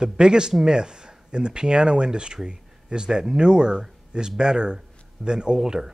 The biggest myth in the piano industry is that newer is better than older.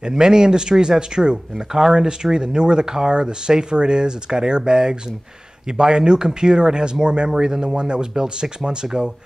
In many industries, that's true. In the car industry, the newer the car, the safer it is. It's got airbags, and you buy a new computer, it has more memory than the one that was built six months ago.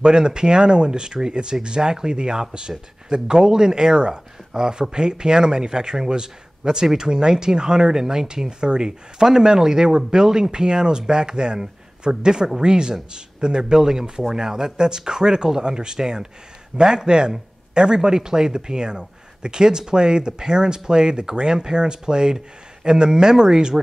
But in the piano industry, it's exactly the opposite. The golden era uh, for piano manufacturing was, let's say, between 1900 and 1930. Fundamentally, they were building pianos back then for different reasons than they're building them for now. That, that's critical to understand. Back then, everybody played the piano. The kids played, the parents played, the grandparents played, and the memories were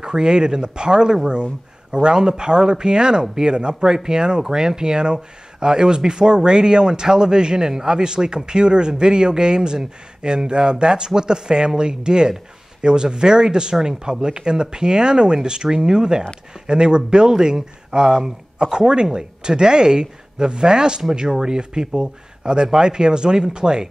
created in the parlor room around the parlor piano, be it an upright piano, a grand piano. Uh, it was before radio and television and obviously computers and video games, and, and uh, that's what the family did. It was a very discerning public, and the piano industry knew that, and they were building um, accordingly. Today, the vast majority of people uh, that buy pianos don't even play.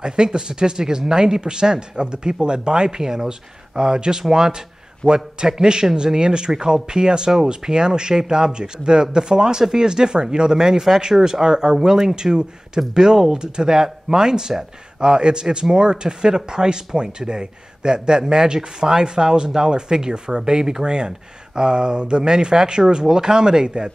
I think the statistic is 90% of the people that buy pianos uh, just want what technicians in the industry called PSOs, piano shaped objects. The, the philosophy is different. You know, the manufacturers are, are willing to, to build to that mindset. Uh, it's, it's more to fit a price point today, that, that magic $5,000 figure for a baby grand. Uh, the manufacturers will accommodate that.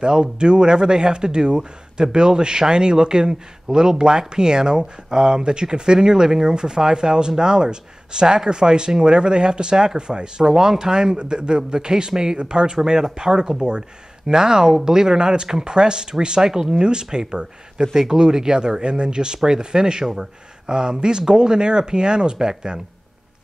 They'll do whatever they have to do to build a shiny looking little black piano um, that you can fit in your living room for $5,000, sacrificing whatever they have to sacrifice. For a long time, the, the, the case made, parts were made out of particle board. Now, believe it or not, it's compressed recycled newspaper that they glue together and then just spray the finish over. Um, these golden era pianos back then,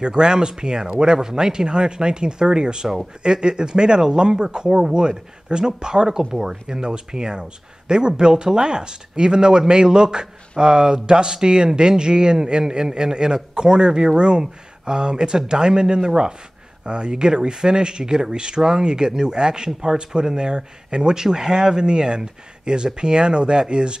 your grandma's piano, whatever, from 1900 to 1930 or so. It, it, it's made out of lumber core wood. There's no particle board in those pianos. They were built to last. Even though it may look uh, dusty and dingy in, in, in, in, a corner of your room, um, it's a diamond in the rough. Uh, you get it refinished, you get it restrung, you get new action parts put in there, and what you have in the end is a piano that is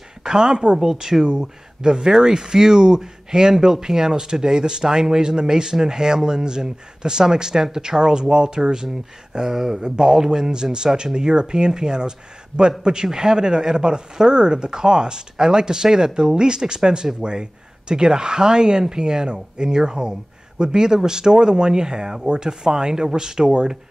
comparable to the very few hand-built pianos today, the Steinways and the Mason and Hamlins, and to some extent the Charles Walters and uh, Baldwins and such, and the European pianos. But but you have it at, a, at about a third of the cost. I like to say that the least expensive way to get a high-end piano in your home would be to restore the one you have or to find a restored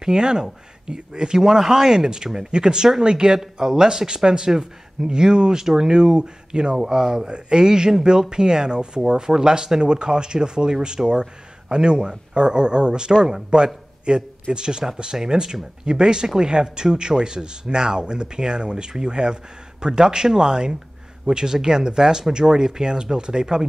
piano. If you want a high-end instrument, you can certainly get a less expensive used or new, you know, uh, Asian-built piano for, for less than it would cost you to fully restore a new one or, or, or a restored one. But it, it's just not the same instrument. You basically have two choices now in the piano industry. You have production line, which is again the vast majority of pianos built today. Probably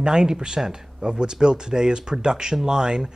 90% of what's built today is production line,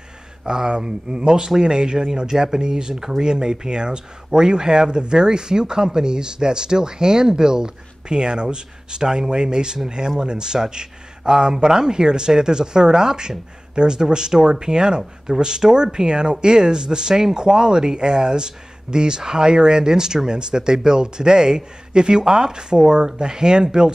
um, mostly in Asia, you know, Japanese and Korean made pianos. Or you have the very few companies that still hand build pianos, Steinway, Mason and Hamlin, and such. Um, but I'm here to say that there's a third option. There's the restored piano. The restored piano is the same quality as these higher end instruments that they build today. If you opt for the hand built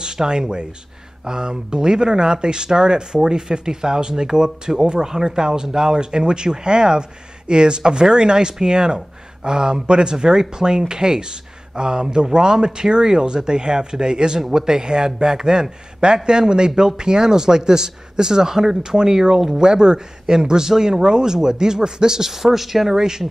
Steinways, um, believe it or not, they start at 40, 50,000. They go up to over $100,000. And what you have is a very nice piano, um, but it's a very plain case. Um, the raw materials that they have today isn't what they had back then. Back then, when they built pianos like this, this is a 120 year old Weber in Brazilian rosewood. These were this is first generation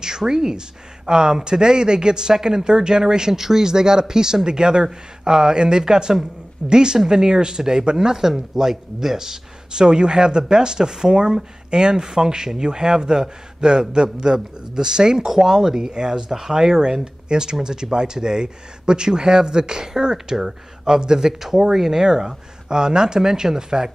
trees. Um, today, they get second and third generation trees. They got to piece them together, uh, and they've got some decent veneers today, but nothing like this. So you have the best of form and function. You have the, the, the, the, the same quality as the higher end instruments that you buy today, but you have the character of the Victorian era, uh, not to mention the fact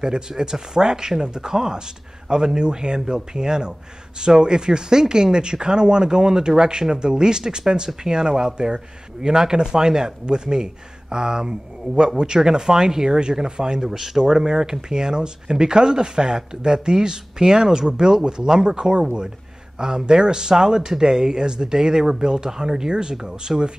that it's, it's a fraction of the cost of a new hand built piano. So if you're thinking that you kind of want to go in the direction of the least expensive piano out there, you're not going to find that with me. Um, what, what you're going to find here is you're going to find the restored American pianos. And because of the fact that these pianos were built with lumber core wood, um, they're as solid today as the day they were built 100 years ago. So if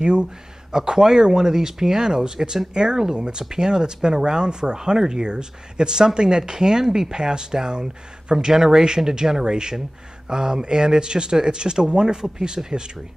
you acquire one of these pianos, it's an heirloom. It's a piano that's been around for 100 years. It's something that can be passed down from generation to generation. Um, and it's just, a, it's just a wonderful piece of history.